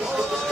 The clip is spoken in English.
Yes.